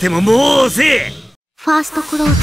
でももうせファーストクローズ。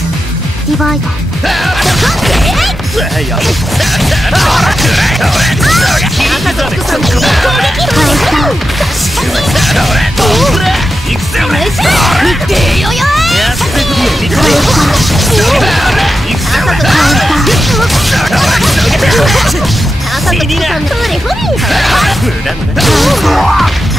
ディバイド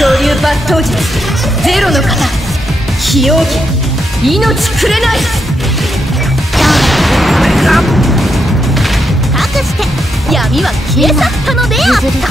刀流抜刀術ゼロの型非容疑命くれないかくして闇は消え去ったのであ譲るか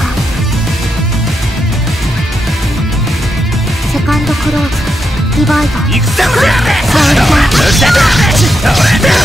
セカンドクローズディバイド行く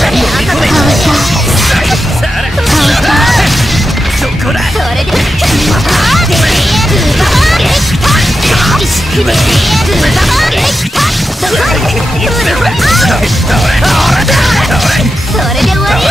ぜそれで終わり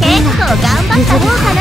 結構頑張った方かな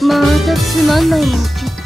またつまんないの